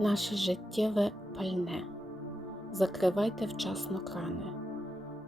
наше життєве пальне. Закривайте вчасно крани.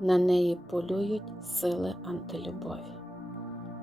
На неї полюють сили антилюбові.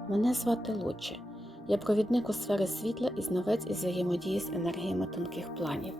Мене звати Луче. Я провідник у сфери світла і знавець із взаємодії з енергіями тонких планів.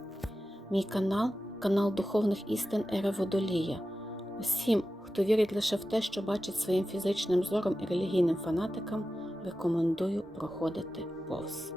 Мій канал канал духовних істин Ери Водолія. Усім, хто вірить лише в те, що бачить своїм фізичним зором і релігійним фанатикам, рекомендую проходити повз.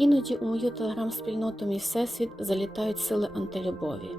Іноді у мою телеграм-спільноту Мій Всесвіт залітають сили антилюбові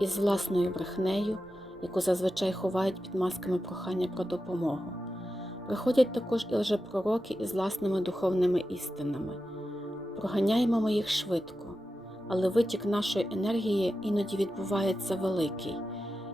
із власною брехнею, яку зазвичай ховають під масками прохання про допомогу. Приходять також і лжепророки із власними духовними істинами. Проганяємо ми їх швидко, але витік нашої енергії іноді відбувається великий,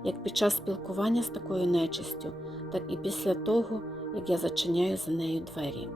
як під час спілкування з такою нечистю, так і після того, як я зачиняю за нею двері.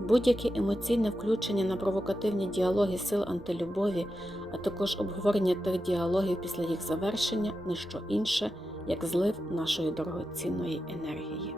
Будь-яке емоційне включення на провокативні діалоги сил антилюбові, а також обговорення тих діалогів після їх завершення не що інше, як злив нашої дорогоцінної енергії.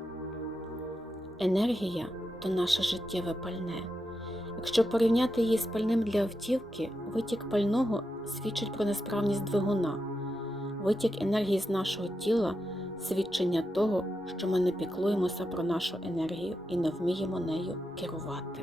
Енергія то наше життєве пальне. Якщо порівняти її з пальним для автівки, витік пального свідчить про несправність двигуна, витік енергії з нашого тіла свідчення того, що ми не піклуємося про нашу енергію і не вміємо нею керувати.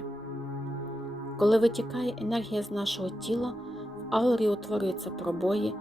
Коли витікає енергія з нашого тіла, в аурі утворюються пробої,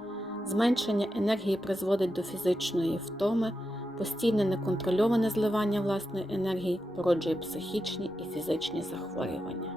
зменшення енергії призводить до фізичної втоми, постійне неконтрольоване зливання власної енергії породжує психічні і фізичні захворювання.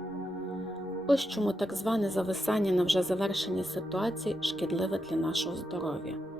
Ось чому так зване зависання на вже завершеній ситуації шкідливе для нашого здоров'я.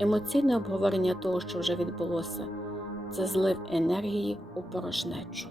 Емоційне обговорення того, що вже відбулося, це злив енергії у порожнечу.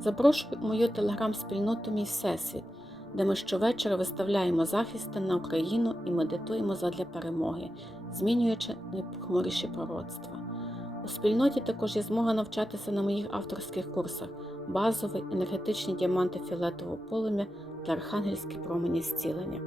Запрошую мою телеграм-спільноту Мій Всесвіт, де ми щовечора виставляємо захисти на Україну і медитуємо задля перемоги, змінюючи найпохмуріші пророцтва. У спільноті також є змога навчатися на моїх авторських курсах базовий, енергетичні діаманти фіолетового полум'я та архангельські промені зцілення.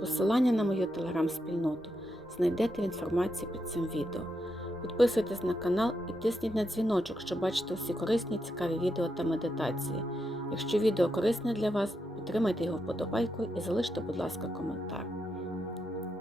Посилання на мою телеграм-спільноту знайдете в інформації під цим відео. Підписуйтесь на канал і тисніть на дзвіночок, щоб бачити усі корисні цікаві відео та медитації. Якщо відео корисне для вас, підтримайте його вподобайкою і залиште, будь ласка, коментар.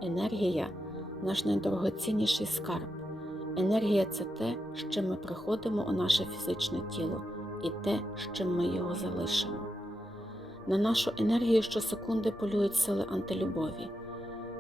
Енергія наш найдорогоцінніший скарб. Енергія це те, з чим ми приходимо у наше фізичне тіло, і те, з чим ми його залишимо. На нашу енергію щосекунди полюють сили антилюбові.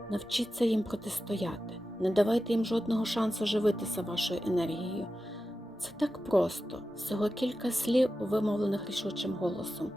Навчіться їм протистояти, не давайте їм жодного шансу живитися вашою енергією. Це так просто, всього кілька слів, вимовлених рішучим голосом.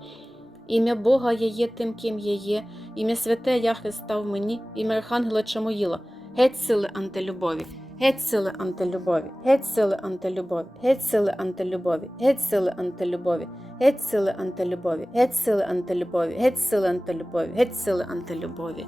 Ім'я Бога я є тим, ким я є, ім'я святе я Христа в мені, ім'я Архангела Чамоїла, геть сили антилюбові, геть сили антилюбові, геть сили антилюбові, геть сили антилюбові, геть сили антилюбові, геть сили антилюбові, геть сили антилюбові, геть сили антилюбові, геть сили антилюбові.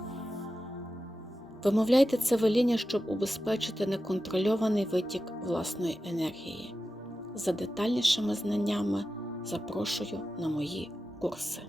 Вимовляйте це веління, щоб убезпечити неконтрольований витік власної енергії. За детальнішими знаннями запрошую на мої курси.